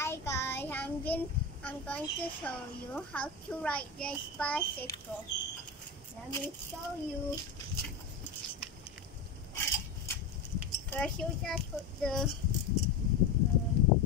Hi guys, I'm going. I'm going to show you how to ride this bicycle. Let me show you. First you just put the, um,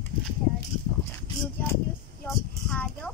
you just use your paddle.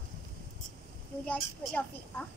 You just put your feet up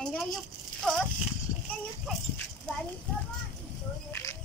and then you push and then you can run the bicycle.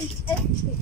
is empty.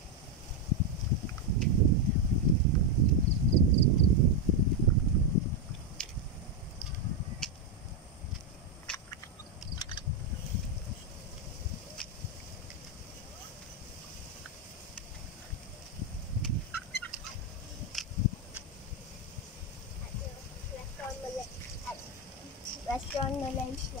restaurant Malaysia.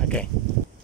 Okay.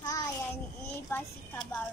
Hai, ini siapa?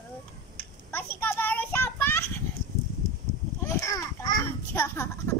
Kak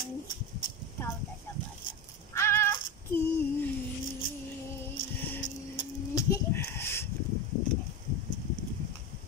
dan kau tak sabar Aki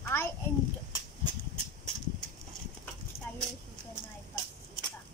I enjoy Saya suka naik basikal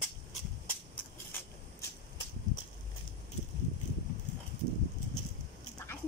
Bye.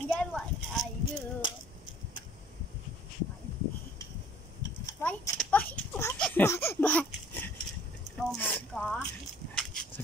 And then what I do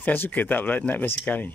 Fia suka tak pula naik basikal ni?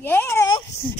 Yes!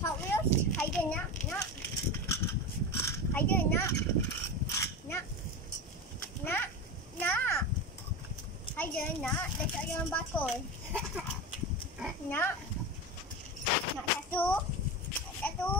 Hot Wheels? Haider, nak? Nak? Haider, nak? Ada nak dekat dengan bakul. nak. Nak satu. Nak satu.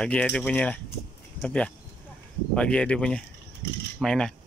bagi ada punya lah. Tapi ya, lah, bagi ada punya mainan.